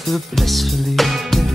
together blissfully.